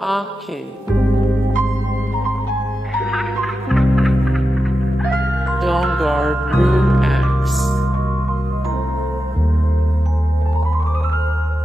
Okin. Dawnguard Rune Axe.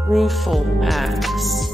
Rueful Axe.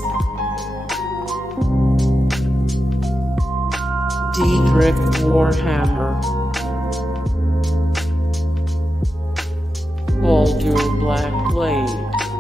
Daedric Warhammer. Gauldur Black Blade.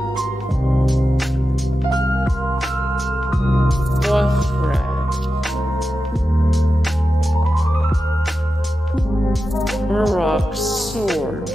Miraak's Sword.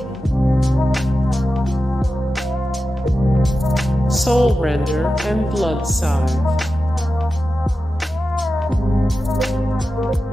Soul Render and Blood Scythe.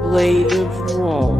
Blade of Woe.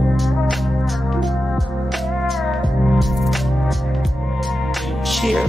Cheer.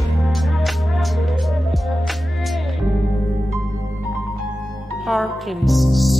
Harkon's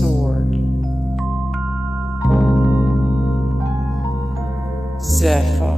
Zephyr.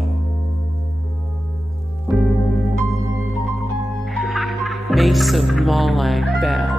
Mace of Molag Bal.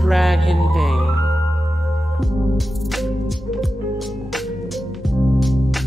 Dragon Bane.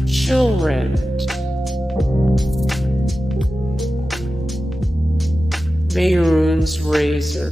Chillrend. Mehrunes Razor.